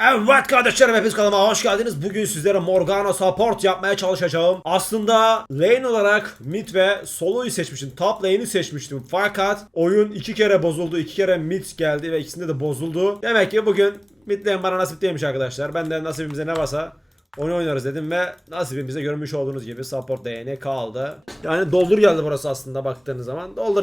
Evet kardeşlerim hepiniz kanalıma hoş geldiniz. Bugün sizlere Morgana support yapmaya çalışacağım. Aslında lane olarak mid ve solo'yu seçmiştim. Top lane'i seçmiştim. Fakat oyun iki kere bozuldu. iki kere mid geldi ve ikisinde de bozuldu. Demek ki bugün mid lane bana nasip değilmiş arkadaşlar. Ben de nasibimize ne varsa oyun oynarız dedim ve nasibimize görmüş olduğunuz gibi support lane'e kaldı. Yani doldur geldi burası aslında baktığınız zaman. Doldur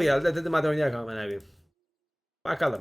geldi dedim hadi oynayalım hemen abi. Bakalım.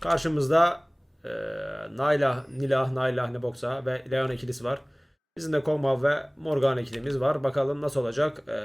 Karşımızda e, Naylah, Nilah, Naylah ne boksa ve Leon ikilisi var. Bizim de Kog'Maw ve Morgana ikilimiz var. Bakalım nasıl olacak. E,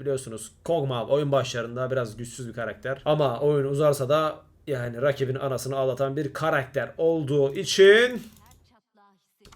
biliyorsunuz Kog'Maw oyun başlarında biraz güçsüz bir karakter. Ama oyun uzarsa da yani rakibin anasını ağlatan bir karakter olduğu için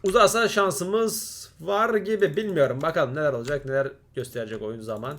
uzarsa şansımız var gibi bilmiyorum. Bakalım neler olacak neler gösterecek oyun zaman.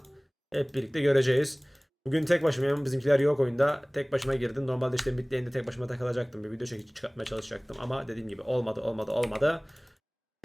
Hep birlikte göreceğiz. Bugün tek başımayım. Bizimkiler yok oyunda. Tek başıma girdim. Normalde işte mid lane'de tek başıma takılacaktım. Bir video çekip çıkartmaya çalışacaktım. Ama dediğim gibi olmadı olmadı olmadı.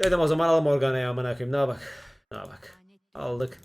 Dedim o zaman al Morgana'yı amına koyayım. Ne bak. Ne bak. Aldık.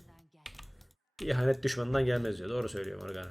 İhanet düşmanından gelmez diyor. Doğru söylüyor Morgana.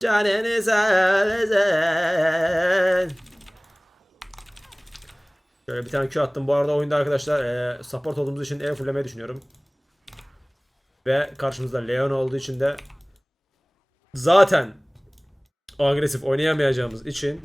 Canını sen. Şöyle bir tane Q attım. Bu arada oyunda arkadaşlar eee, support olduğumuz için E fullemeyi düşünüyorum. Ve karşımızda Leon olduğu için de zaten agresif oynayamayacağımız için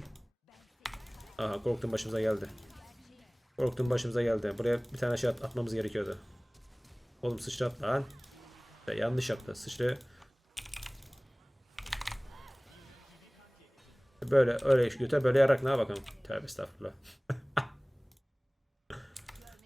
Aha korktum başımıza geldi. Korktum başımıza geldi. Buraya bir tane şey at- atmamız gerekiyordu. Oğlum sıçrat lan. Ya, yanlış yaptı. Sıçrı. Böyle öyle iş götür böyle yarak ne bakalım. Tövbe estağfurullah.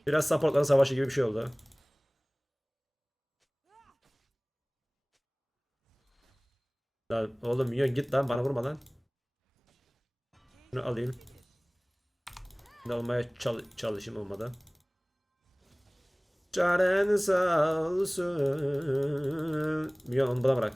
Biraz supportların savaşı gibi bir şey oldu. Lan oğlum minyon git lan bana vurma lan. Şunu alayım. Ne olmaya çal çalışayım olmadı. Canın sağ olsun. Minyon onu bana bırak.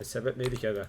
E, sebep neydi ki aga?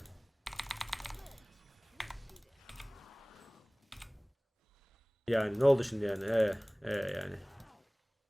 Yani ne oldu şimdi yani? E, e yani.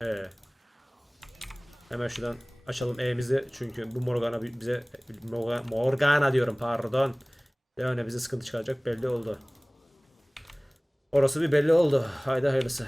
E. Hemen şuradan açalım E'mizi çünkü bu Morgana bi- bize Morgana, diyorum pardon. Yani bize sıkıntı çıkaracak belli oldu. Orası bir belli oldu. Haydi hayırlısı.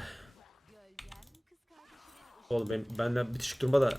Oğlum ben, benden bitişik durma da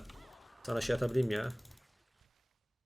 sana şey atabileyim ya.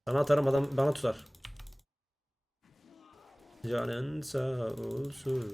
Sana atarım adam bana tutar. Canın sağ olsun.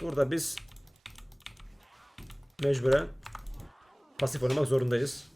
Burada biz mecburen pasif oynamak zorundayız.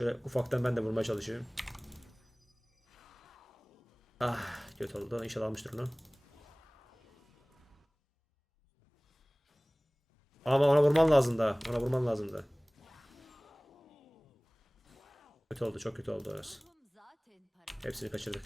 Böyle ufaktan ben de vurmaya çalışıyorum. Ah kötü oldu. İnşallah almıştır onu. Ama ona vurman lazım da. Ona vurman lazım da. Kötü oldu. Çok kötü oldu orası. Hepsini kaçırdık.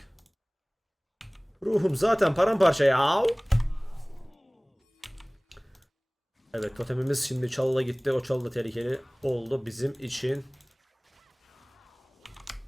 Ruhum zaten paramparça ya. Evet totemimiz şimdi çalıla gitti. O çalı da tehlikeli oldu bizim için.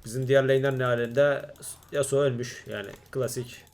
Bizim diğer lane'ler ne halinde? Yasuo ölmüş. Yani klasik.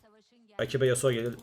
Rakibe Yasuo gelir.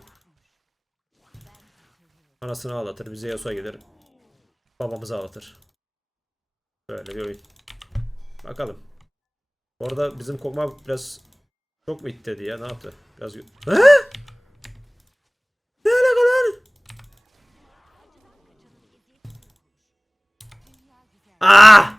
Anasını ağlatır. Bize Yasuo gelir. Babamızı ağlatır. Böyle bir oyun. Bakalım. Bu arada bizim kokma biraz çok mu ittedi ya? Ne yaptı? Biraz... He? Ne alaka lan? Ah!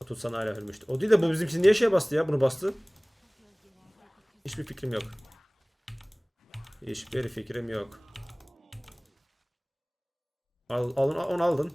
O tutsa Naila ölmüştü. O değil de bu bizimkisi niye şey bastı ya? Bunu bastı. Hiçbir fikrim yok. Hiçbir fikrim yok. Al, al, onu aldın.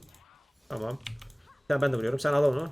Tamam. Sen ben de vuruyorum. Sen al onu.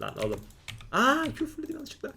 Lan oğlum. Aa küfür yanlışlıkla.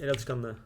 El alışkanlığı.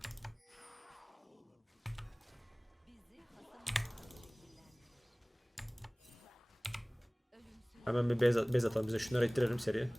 Hemen bir bez, bez atalım. Bize şunları ittirelim seri.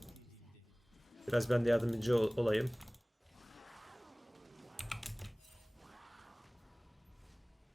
Biraz ben de yardımcı ol olayım.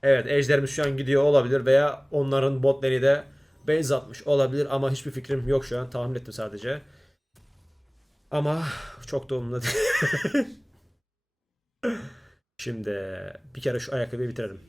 Evet ejderimiz şu an gidiyor olabilir veya onların bot lane'i de base atmış olabilir ama hiçbir fikrim yok şu an tahmin ettim sadece. Ama çok da. Şimdi bir kere şu ayakkabıyı bitirelim.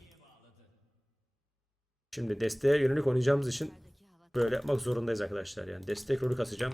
Şimdi desteğe yönelik oynayacağımız için böyle yapmak zorundayız arkadaşlar. Yani destek rolü kasacağım.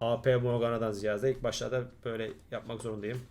AP Morgana'dan ziyade ilk başlarda böyle yapmak zorundayım.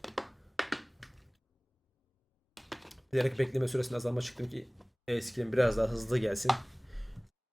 Bilerek bekleme süresini azalma çıktım ki eskinin biraz daha hızlı gelsin.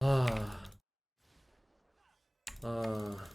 Ah. Ah.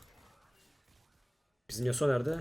Bizim Yasuo nerede?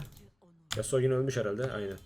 Yasuo yine ölmüş herhalde. Aynen.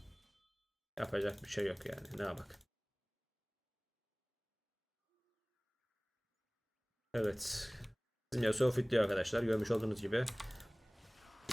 Yapacak bir şey yok yani. Ne bak. Evet. Bizim Yasuo fitliyor arkadaşlar. Görmüş olduğunuz gibi.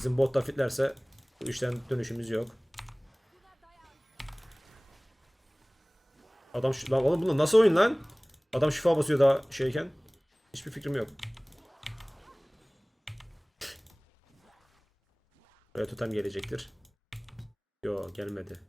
Bizim bot da fitlerse bu işten dönüşümüz yok. Adam şu, lan oğlum bu nasıl oyun lan? Adam şifa basıyor daha şeyken. Hiçbir fikrim yok. Buraya tutam gelecektir. Yo gelmedi.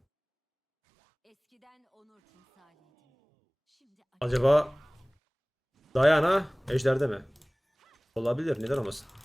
Acaba Dayana ejderde mi? Olabilir neden olmasın?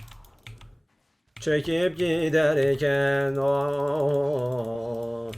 Çekip giderken o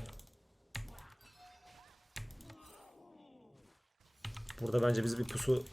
Burada bence biz bir pusu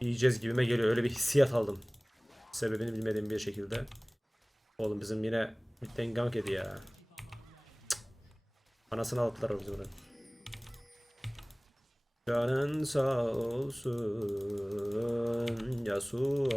yiyeceğiz gibime geliyor. Öyle bir hissiyat aldım. Sebebini bilmediğim bir şekilde. Oğlum bizim yine midden gank yedi ya. Cık. Anasını aldılar bizim bunu. Canın sağ olsun Yasuo.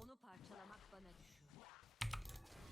onu parçalamak bana düşüyor.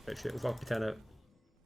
Ben şöyle ufak bir tane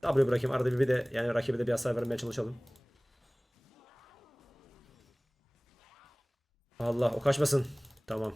W bırakayım arada bir de yani rakibe de bir hasar vermeye çalışalım. Allah o kaçmasın. Tamam.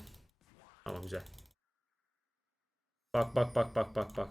Tamam güzel. Bak bak bak bak bak bak.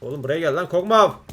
Oğlum buraya gel lan Kog'Maw.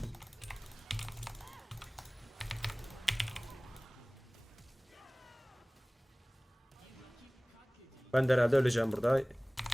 Ben de herhalde öleceğim burada.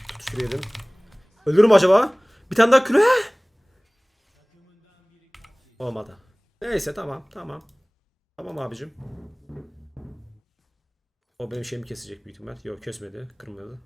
Tutuşturuyorum. Ölürüm acaba? Bir tane daha küre. Olmadı. Neyse tamam tamam. Tamam abicim. O benim şeyimi kesecek büyük ihtimal. Yok kesmedi. Kırmadı.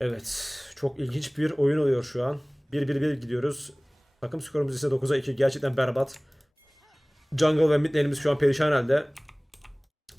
Evet. Çok ilginç bir oyun oluyor şu an. 1-1-1 gidiyoruz. Takım skorumuz ise 9'a 2. Gerçekten berbat. Jungle ve mid lane'imiz şu an perişan halde.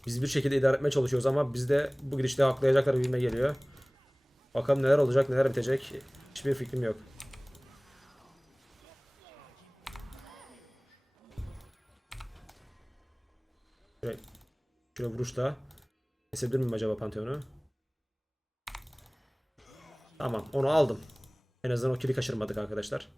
Biz bir şekilde idare etmeye çalışıyoruz ama biz de bu gidişte haklayacaklar gibime geliyor. Bakalım neler olacak, neler bitecek. Hiçbir fikrim yok. Şöyle, şöyle vuruşla. Kesebilir miyim acaba Pantheon'u? Tamam onu aldım. En azından o kili kaçırmadık arkadaşlar.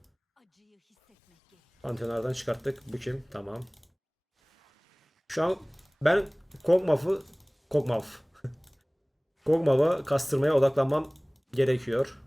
Pantheon'lardan çıkarttık. Bu kim? Tamam. Şu an ben Kog'Maw'ı Kog'Maw Kog'Maw'ı kastırmaya odaklanmam gerekiyor.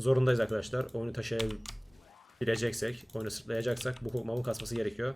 Zorundayız arkadaşlar. Oyunu taşıyabileceksek, oyunu sırtlayacaksak bu Kog'Maw'ın kasması gerekiyor.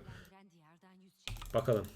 Bakalım.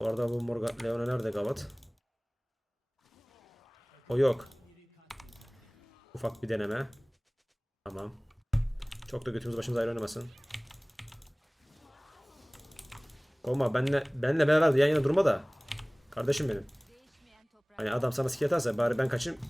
Bu arada bu Morgan Leona nerede Gavat? O yok. Ufak bir deneme. Tamam. Çok da götümüz başımız ayrı oynamasın. Olma benle benle beraber yan yana durma da. Kardeşim benim. Hani adam sana skill atarsa bari ben kaçayım.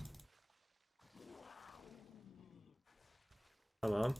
Tamam.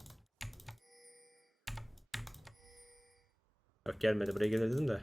Yok gelmedi buraya gelir dedim de.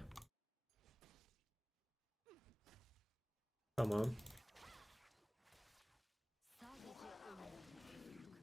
Tamam.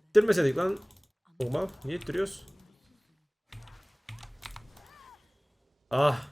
İttirmeseydik lan. Olma. Niye ittiriyoruz? Ah.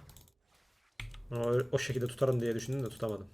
O, şekilde tutarım diye düşündüm de tutamadım.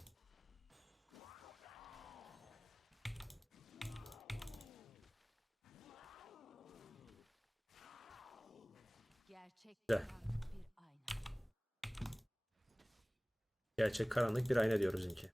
Gerçek karanlık bir ayna. Diyoruz inki.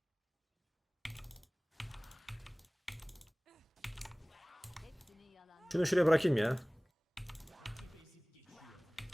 Şunu şuraya bırakayım ya.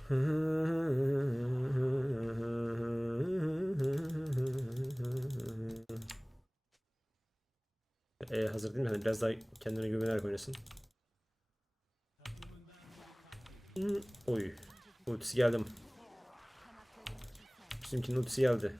E hazır değil mi? Hani biraz daha kendine güvenerek oynasın. Hmm, Oy. Ultisi geldi mi? Bizimkinin ultisi geldi.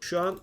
Şu an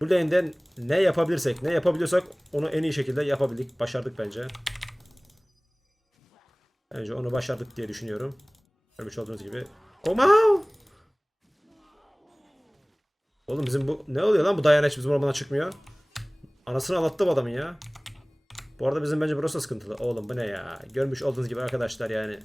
bu lane'de ne yapabilirsek, ne yapabiliyorsak onu en iyi şekilde yapabildik. Başardık bence. Bence onu başardık diye düşünüyorum. Görmüş olduğunuz gibi. Komao! Oğlum bizim bu ne oluyor lan bu Diana hiç bizim ormana çıkmıyor. Anasını ağlattı bu adamın ya. Bu arada bizim bence burası sıkıntılı. Oğlum bu ne ya? Görmüş olduğunuz gibi arkadaşlar yani.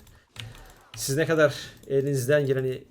Siz ne kadar elinizden geleni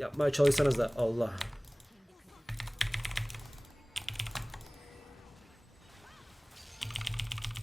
yapmaya çalışsanız da Allah.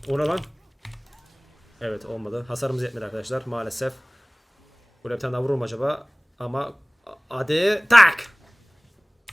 O lan? Evet olmadı. Hasarımız yetmedi arkadaşlar maalesef. Buraya bir tane vururum acaba. Ama hadi tak.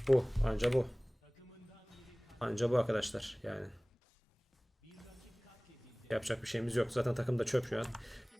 Bu anca bu. Anca bu arkadaşlar yani. Yapacak bir şeyimiz yok. Zaten takım da çöp şu an.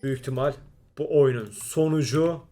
Büyük ihtimal bu oyunun sonucu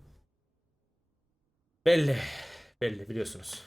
belli. Belli biliyorsunuz.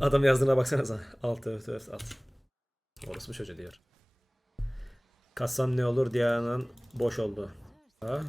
Adam yazdığına baksanıza. Alt evet evet alt. Orası bu çocuğu diyor. Kasan ne olur Diyana'nın boş oldu. Ha?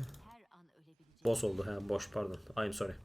Boss oldu. He boş pardon. I'm sorry.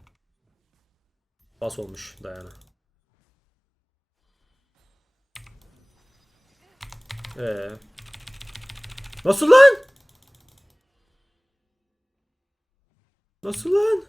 Bas olmuş Dayana. Ee. Nasıl lan? Nasıl lan?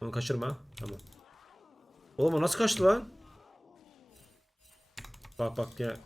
Onu kaçırma. Tamam. Oğlum o nasıl kaçtı lan? Bak bak yine.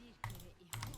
Bir kere ihanet.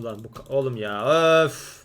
Ulan bu oğlum ya öf.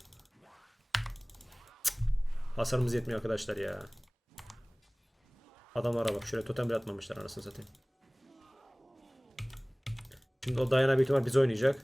Hasarımız yetmiyor arkadaşlar ya. Adamlara bak şöyle totem bile atmamışlar anasını satayım. Şimdi o Diana büyük ihtimal biz oynayacak.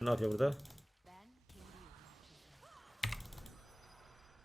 Ne yapıyor burada?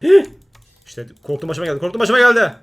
yolumu İşte korktum başıma geldi. Korktum başıma geldi.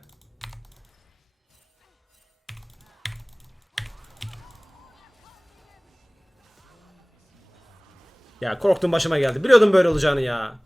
Ya korktum başıma geldi. Biliyordum böyle olacağını ya.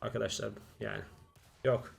Arkadaşlar yani yok.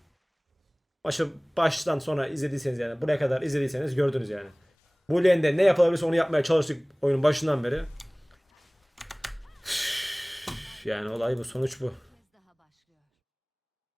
Başı baştan sonra izlediyseniz yani buraya kadar izlediyseniz gördünüz yani. Bu lane'de ne yapılabilirse onu yapmaya çalıştık oyunun başından beri. Yani olay bu sonuç bu.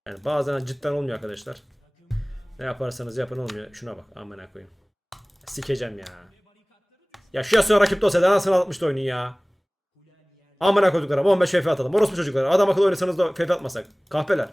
Yani bazen cidden olmuyor arkadaşlar. Ne yaparsanız yapın olmuyor. Şuna bak amına koyayım. Sikeceğim ya. Ya şu Yasuo rakip de olsaydı anasını atmıştı oyunu ya. Amına koyduklarım 15 FF atalım. Orospu çocukları. Adam akıllı oynasanız da FF atmasak. Kahpeler.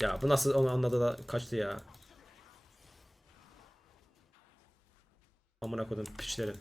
Ya bu nasıl onu anladı da kaçtı ya. Amına koydum piçlerin.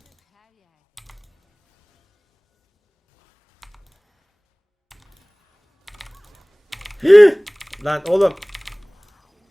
Lan oğlum.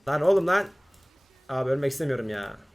Lan oğlum lan. Abi ölmek istemiyorum ya.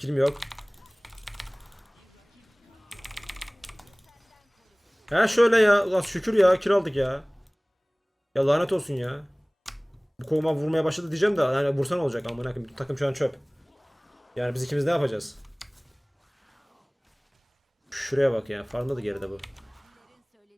Skillim yok. Ha şöyle ya. Ulan şükür ya. Kiraldık ya. Ya lanet olsun ya. Bu kovma vurmaya başladı diyeceğim de yani vursan olacak amına koyayım. Takım şu an çöp. Yani biz ikimiz ne yapacağız? Şuraya bak ya. Farmda da geride bu.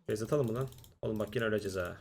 Base atalım mı lan? Oğlum bak yine öleceğiz ha.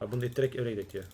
Abi bunu da ittirerek öyle gidelim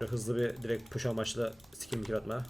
Hızlı bir direkt push amaçlı skill mikir atma.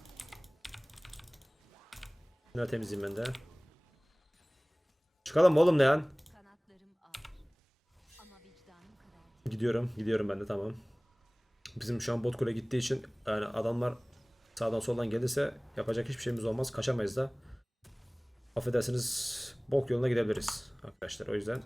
Bunları temizleyeyim ben de. Çıkalım oğlum ne lan? Gidiyorum. Gidiyorum ben de tamam. Bizim şu an bot kule gittiği için yani adamlar sağdan soldan gelirse yapacak hiçbir şeyimiz olmaz. Kaçamayız da. Affedersiniz bok yoluna gidebiliriz arkadaşlar. O yüzden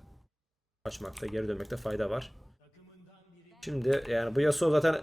kaçmakta, geri dönmekte fayda var. Şimdi yani bu Yasuo zaten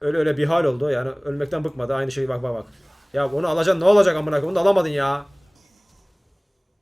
öyle öyle bir hal oldu. Yani ölmekten bıkmadı. Aynı şey bak bak bak. Ya onu alacaksın ne olacak amına koyayım? Onu da alamadın ya.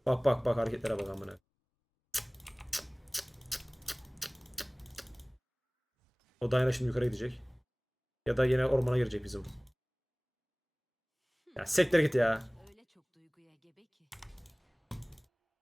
Bak bak bak hareketlere bak amına. O Diana şimdi yukarı gidecek. Ya da yine ormana girecek bizim. Ya sektir git ya.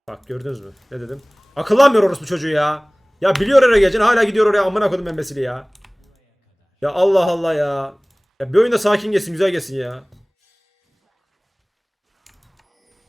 Bak gördünüz mü? Ne dedim? Akıllanmıyor orospu çocuğu ya. Ya biliyor oraya geleceğini hala gidiyor oraya amına koydum membesili ya. Ya Allah Allah ya. Ya bir oyunda sakin geçsin güzel geçsin ya.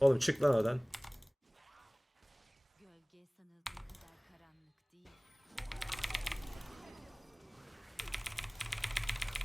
Oğlum çık lan oradan.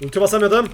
Ulti basamıyordum.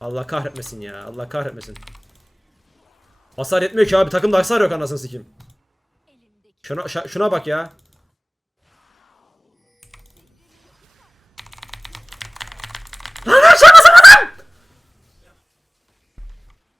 Allah kahretmesin ya. Allah kahretmesin. Hasar etmiyor ki abi. Takımda hasar yok anasını sikeyim. Şuna, şuna bak ya. Lan aşağı basamadım.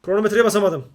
Kronometreye basamadım.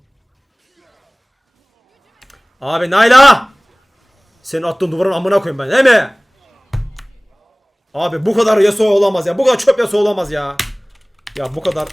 Abi Nayla. Senin attığın duvarın amına koyayım ben. Değil mi? Abi bu kadar Yasuo olamaz ya. Bu kadar çöp Yasuo olamaz ya. Ya bu kadar.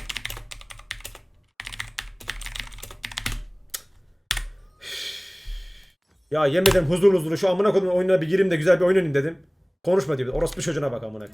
Ya yemin ederim huzur huzurlu şu amına koyduğum oyununa bir gireyim de güzel bir oyun oynayayım dedim. Konuşma diyor. Orospu çocuğuna bak amına.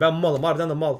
Ben malım harbiden de mal.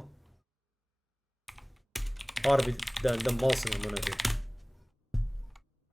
Harbiden de malsın amına koyayım.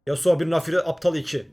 Yasuo bir nafire aptal 2.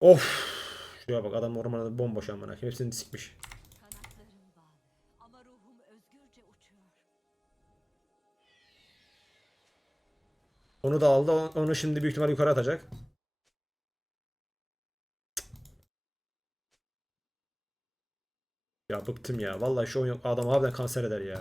Of. Şuraya bak adam ormanda bomboş amına. Hepsini sikmiş. Onu da aldı. Onu şimdi büyük ihtimal yukarı atacak. Ya bıktım ya. Vallahi şu oyun adam harbiden kanser eder ya.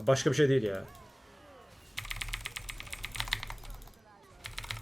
Başka bir şey değil ya.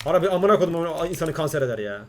Ara amına koydum oyunu insanı kanser eder ya.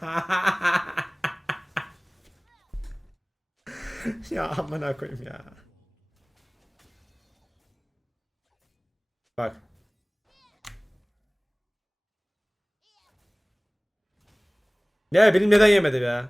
ya amına koyayım ya. Bak. Ne benim neden yemedi ya?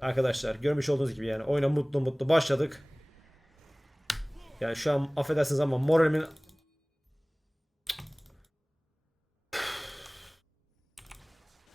Arkadaşlar görmüş olduğunuz gibi yani oyuna mutlu mutlu başladık. Yani şu an affedersiniz ama moralimin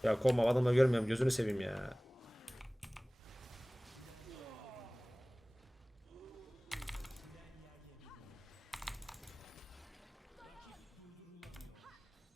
Ya korkma adamları görmüyorum gözünü seveyim ya.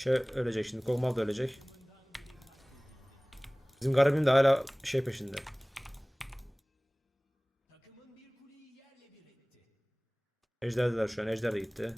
Şey ölecek şimdi. Kog'Maw da ölecek. Bizim garibim de hala şey peşinde. Ejderdiler şu an. Ejder de gitti.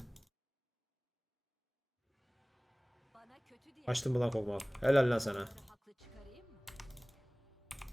Açtım mı lan Kog'Maw? Helal lan sana.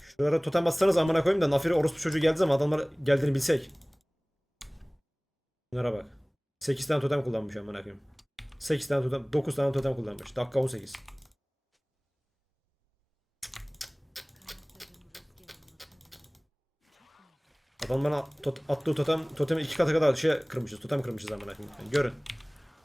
Şuralara totem bassanız amına koyayım da Nafire orospu çocuğu geldi zaman adamlar geldiğini bilsek. Bunlara bak. 8 tane totem kullanmış amına koyayım. 8 tane totem, 9 tane totem kullanmış. Dakika 18. Kanatlarım rüzgarın Adam bana tot, attığı totem, totemi iki katı kadar şey kırmışız. Totem kırmışız amına. Yani görün.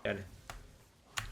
Yani.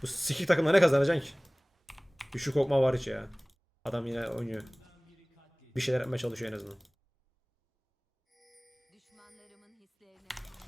Bu sikik takımla ne kazanacaksın ki? Şu kokma var hiç ya. Adam yine oynuyor. Bir şeyler yapmaya çalışıyor en azından.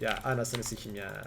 Ya anasını sikeyim ya.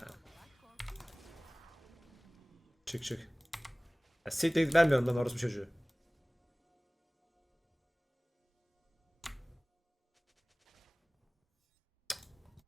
Çık çık. Ya siktir git vermiyorum lan orospu çocuğu.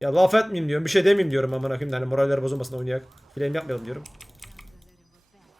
Ya laf etmeyeyim diyorum. Bir şey demeyeyim diyorum amına koyayım. Hani moraller bozulmasın oynayak. Flame yapmayalım diyorum.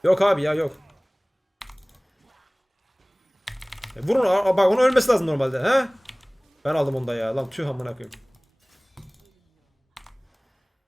Yok abi ya yok. E vurun bak onun ölmesi lazım normalde he? Ben aldım onu da ya. Lan tüh amına koyayım.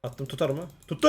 Attım tutar mı? Tuttu!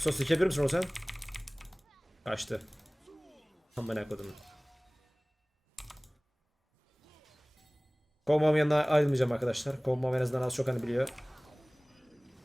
Sos sikebilir misin onu sen? Kaçtı. Amına koydum. Kovmam yanına ayrılmayacağım arkadaşlar. Kovmam en azından az çok hani biliyor.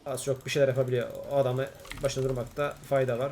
Az çok bir şeyler yapabiliyor. O adamı başında durmakta fayda var.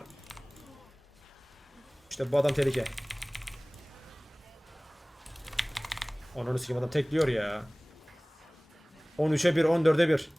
İşte bu adam tehlike. Ananı sikeyim adam tekliyor ya. 13'e 1, 14'e 1.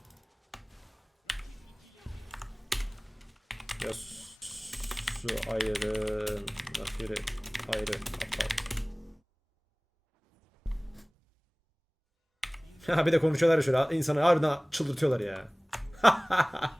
Ya su ayırın. Hiçbiri ayrı aptal. Ha bir de konuşuyorlar şöyle insanı harbiden çıldırtıyorlar ya.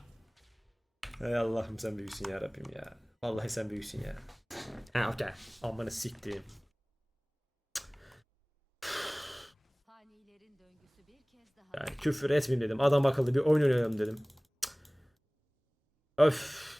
Ey Allah'ım sen büyüksün ya Rabbim ya. Vallahi sen büyüksün ya. Ha okey. Amanı siktiğim. Yani küfür etmeyeyim dedim. Adam akıllı bir oyun oynayalım dedim. Öf.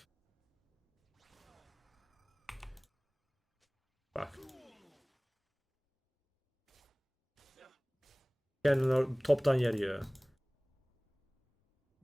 Kendini toptan yer yiyor.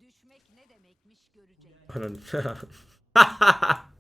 düşmek ne demekmiş görecek.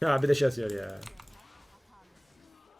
Ya bir de şey atıyor ya.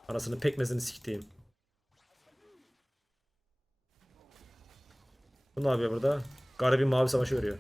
Anasını pekmezini siktiğim. Bu ne yapıyor burada? Garibin mavi savaşı veriyor.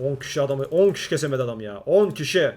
10 kişi adamı 10 kişi kesemedi adam ya. 10 kişi.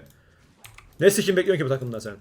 Ne sikim bekliyorsun ki bu takımdan sen?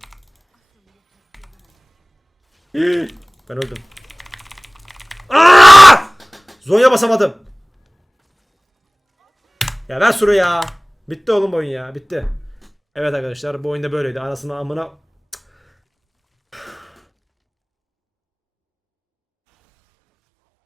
Ben öldüm. Zonya basamadım. Ya ver suru ya. Bitti oğlum oyun ya. Bitti. Evet arkadaşlar bu oyunda böyleydi. Anasını amına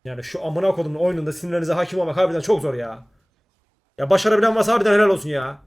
Yani şu amına kodumun oyununda sinirlerinize hakim olmak harbiden çok zor ya. Ya başarabilen varsa harbiden helal olsun ya.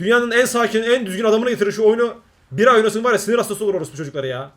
Dünyanın en sakin, en düzgün adamını getirir şu oyunu. Bir ay oynasın var ya sinir hastası olur orospu çocukları ya.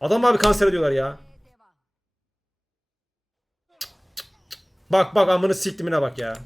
Adam abi kanser ediyorlar ya. Bak bak amını siktimine bak ya.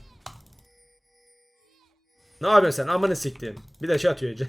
Ne yapıyorsun sen amını siktim. Bir de şey atıyor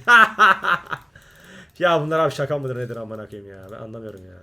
ya bunlar abi şaka mıdır nedir amına koyayım ya. Ben anlamıyorum ya.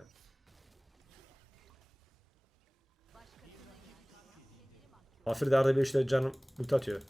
Afir de arada bir işte canım ulti atıyor.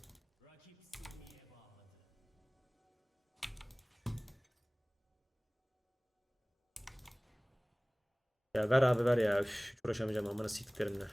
Ya ver abi ver ya. Üf, hiç uğraşamayacağım amına siktiklerimle.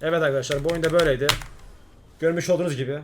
Evet arkadaşlar bu oyunda böyleydi. Görmüş olduğunuz gibi.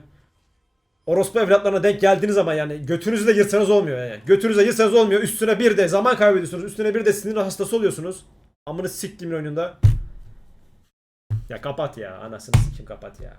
Orospu evlatlarına denk geldiğiniz zaman yani götünüzü de yırtsanız olmuyor yani. Götünüzü de yırtsanız olmuyor. Üstüne bir de zaman kaybediyorsunuz. Üstüne bir de sinir hastası oluyorsunuz. Amını siktiğimin oyununda. Ya kapat ya. Anasını sikim kapat ya.